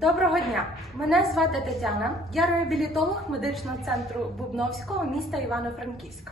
Доброго дня! Мене звати Тетяна. Я реабілітолог медичного центру Бубновського міста Івано-Франківськ.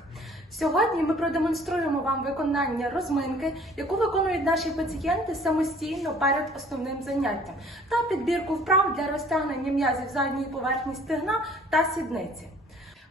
Сьогодні ми продемонструємо вам виконання розминки, яку виконують наші пацієнти самостійно перед основним заняттям, та підбірку вправ для розтягнення м'язів задньої поверхні стегна та сідниці.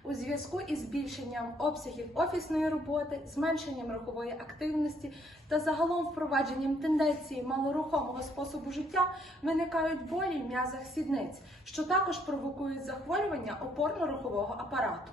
У зв'язку із збільшенням обсягів офісної роботи, зменшенням рухової активності та загалом впровадженням тенденції малорухомого способу життя виникають болі в м'язах сідниць, що також провокують захворювання опорно-рухового апарату.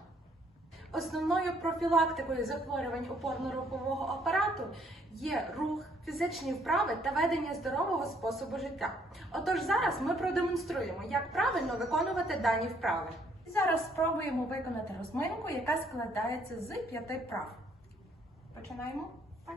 Основною профілактикою захворювань опорно-рухового апарату є рух, фізичні вправи та ведення здорового способу життя. Отож, зараз ми продемонструємо, як правильно виконувати дані вправи. І зараз спробуємо виконати розминку, яка складається з п'яти вправ. Починаємо? Так.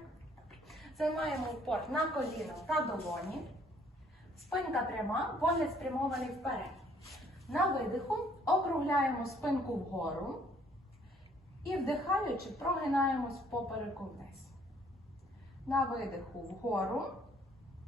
Займаємо упор на коліна та долоні. Спинка пряма, погляд спрямований вперед. На видиху округляємо спинку вгору. І вдихаючи, прогинаємось попереку вниз. На видиху вгору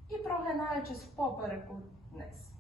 і прогинаючись попереку вниз.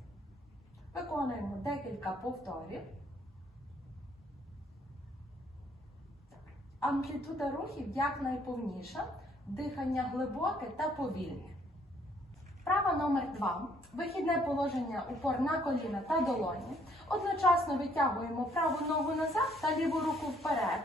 Виконуємо декілька повторів. Амплітуда рухів якнайповніша, дихання глибоке та повільне. Вправа номер 2 Вихідне положення упор на коліна та долоні. Одночасно витягуємо праву ногу назад та ліву руку вперед.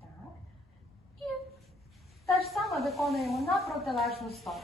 Так. І те ж саме виконуємо на протилежну сторону.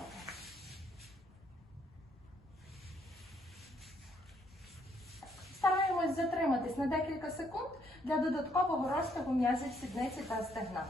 Затриматись на декілька секунд для додаткового розтягу м'язів сідниці та стегна.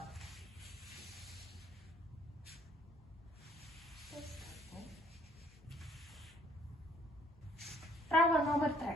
Вправа номер 3.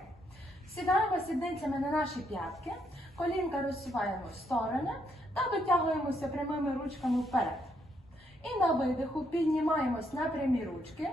Сідаємо сідницями на наші п'ятки, колінка розсуваємо в сторони та витягуємося прямими ручками вперед. І на видиху піднімаємось на прямі ручки,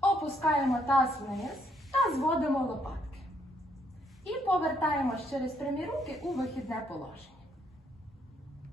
опускаємо таз вниз та зводимо лопатки. Повертаємось через прямі руки у вихідне положення.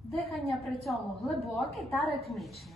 Дихання при цьому глибоке та ритмічне.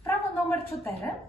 Вправа номер 4.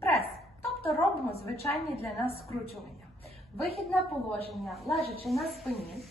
Прес. Тобто робимо звичайні для нас скручування. Вихідне положення, лежачи на спині,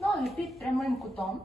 ноги під прямим кутом,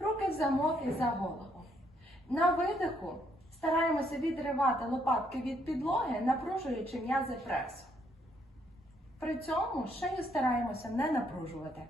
руки в замок і за голову. На видиху стараємося відривати лопатки від підлоги, напружуючи м'язи пресу. При цьому шию стараємося не напружувати.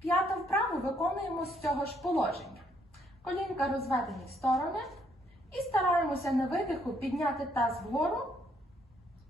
П'яту вправу виконуємо з цього ж положення. Колінка розведені в сторони і стараємося на видиху підняти таз вгору,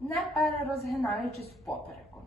не перерозгинаючись в попереку.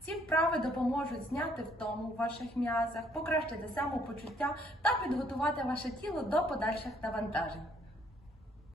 Ці вправи допоможуть зняти втому в ваших м'язах, покращити самопочуття та підготувати ваше тіло до подальших навантажень.